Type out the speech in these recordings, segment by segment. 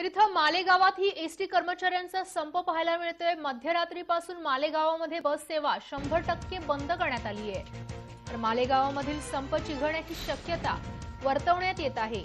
तर इथं मालेगावात ही एसटी कर्मचाऱ्यांचा संप पाहायला मिळतोय. मध्यरात्रीपासून मालेगावामध्ये बस सेवा शंभर टक्के बंद करण्यात आली आहे. तर मालेगावामधील संप चिघळण्याची शक्यता वर्तवण्यात येत आहे.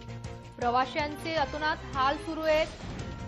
प्रवाशांचे अतुनात हाल सुरू आहेत.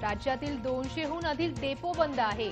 राज्यातील दोनशेहून अधिक डेपो बंद आहे.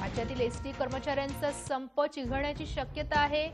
राज्यातील एसटी कर्मचाऱ्यांचा संप चिघळण्याची शक्यता आहे.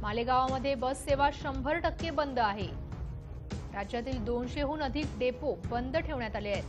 मालेगावामध्ये बस सेवा शंभर टक्के बंद आहे. राज्यातील दोनशेहून अधिक डेपो बंद ठेवण्यात आले आहेत.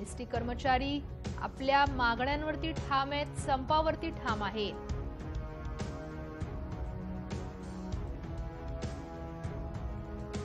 एसटी कर्मचारी आपल्या मागण्यांवरती ठाम आहेत संपावरती ठाम आहेत.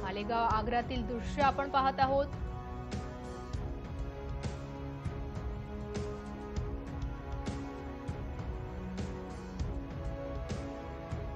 मालेगाव आग्र्यातील दृश्य आपण पाहत आहोत.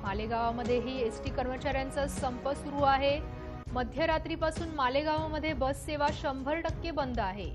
मालेगावामध्येही एसटी कर्मचाऱ्यांचा संप सुरू आहे. मध्यरात्रीपासून मालेगावामध्ये बस सेवा शंभर टक्के बंद आहे.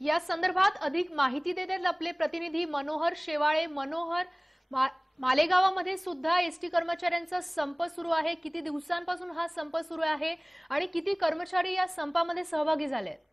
या संदर्भात अधिक माहिती देतात आपले प्रतिनिधी मनोहर शेवाळे. मनोहर मा- मालेगावामध्ये सुद्धा एसटी कर्मचाऱ्यांचा संप सुरू आहे. किती दिवसांपासून हा संप सुरू आहे आणि किती कर्मचारी या संपामध्ये सहभागी झाले आहेत?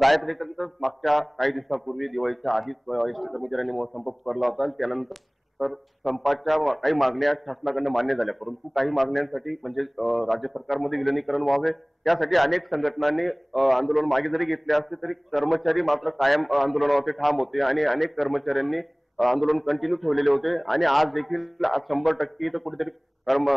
गायत्री तर मागच्या काही दिवसापूर्वी दिवाळीच्या आधीच एसटी कर्मचाऱ्यांनी संप पुकारला होता आणि त्यानंतर तर संपाच्या काही मागण्या शासनाकडनं मान्य झाल्या. परंतु काही मागण्यांसाठी म्हणजे राज्य सरकारमध्ये विलिनीकरण व्हावे त्यासाठी अनेक संघटनांनी आंदोलन मागे जरी घेतले असते तरी कर्मचारी मात्र कायम आंदोलनावरती ठाम होते आणि अनेक कर्मचाऱ्यांनी आंदोलन कंटिन्यू ठेवलेले होते. आणि आज देखील शंभर टक्के तर कुठेतरी कर्म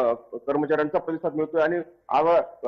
कर्मचाऱ्यांचा प्रतिसाद मिळतोय आणि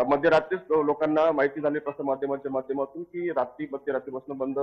मध्यरात्रीच लोकांना माहिती झाली प्रसार माध्यमांच्या माध्यमातून की रात्री मध्यरात्रीपासून बंद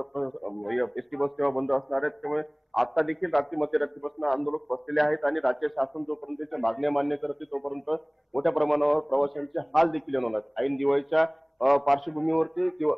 एसटी बस सेवा बंद असणार आहेत. त्यामुळे आता देखील रात्री मध्यरात्रीपासून आंदोलक बसलेले आहेत आणि राज्य शासन जोपर्यंत मागण्या मान्य करते तोपर्यंत मोठ्या प्रमाणावर प्रवाशांचे हाल देखील होणार ऐन दिवाळीच्या पार्श्वभूमीवरती दिवा-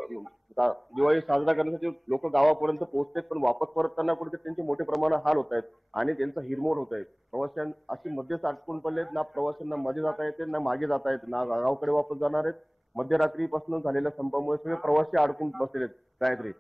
दा- दिवाळी साजरा करण्यासाठी लोक गावापर्यंत पोहोचतात पण वापस परतताना कुठे त्यांचे मोठे प्रमाणात हाल होत आहेत आणि त्यांचा हिरमोड होत आहे प्रवाशां अशी मध्येच अडकून पडलेत ना प्रवाशांना मध्ये जाता येते ना मागे जाता येते ना गावाकडे वापस जाणार आहेत. मध्यरात्रीपासून झालेल्या संपामुळे सगळे प्रवासी अडकून बसलेले आहेत गायत्री.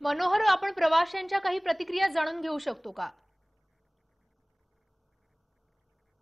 मनोहर आपण प्रवाशांच्या काही प्रतिक्रिया जाणून घेऊ शकतो का?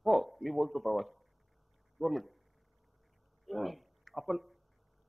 हो मी बोलतो प्रवास. दोन मिनिट. आपण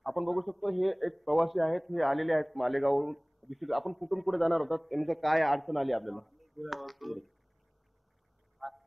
आपण बघू शकतो हे एक प्रवासी आहेत हे आलेले आहेत मालेगाववरून दुसरीकडे- आपण कुठून कुठे जाणार होतात नेमकं काय अडचण आली आपल्याला?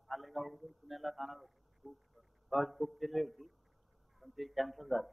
मालेगाववरून पुण्याला जाणार होतो. खूप बस बुक केली होती पण ते कॅन्सल झालं.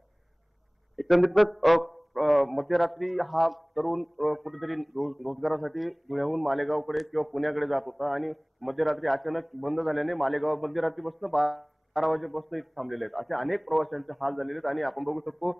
एकंदरीतच अ, अ, मध्यरात्री हा तरुण अ, कुठेतरी रोज रोजगारासाठी धुळ्याहून मालेगावकडे किंवा पुण्याकडे जात होता आणि मध्यरात्री अचानक बंद झाल्याने मालेगाव मध्यरात्रीपासून बारा वाजेपासून इथे थांबलेले आहेत. असे अनेक प्रवाशांचे हाल झालेले आहेत आणि आपण बघू शकतो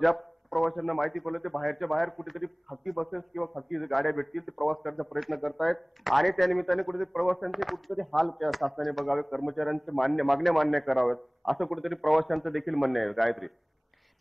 ज्या प्रवाशांना माहिती पडलं ते बाहेरच्या बाहेर कुठेतरी खासगी बसेस किंवा खासगी गाड्या भेटतील ते प्रवास करण्याचा प्रयत्न करतायत. आणि त्या निमित्ताने कुठेतरी प्रवाशांचे कुठेतरी हाल शासनाने बघावे कर्मचाऱ्यांचे मान्य मागण्या मान्य कराव्यात असं कुठेतरी प्रवाशांचं देखील म्हणणं आहे. गायत्री.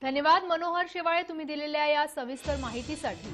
धन्यवाद. मनोहर शेवाळे तुम्ही दिलेल्या या सविस्तर माहितीसाठी.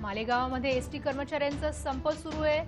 मालेगावामध्ये एसटी कर्मचाऱ्यांचा संप सुरू आहे.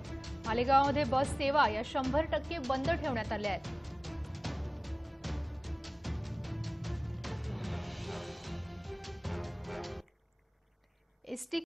मालेगावामध्ये बस सेवा या शंभर टक्के बंद ठेवण्यात आल्या आहेत. एसटी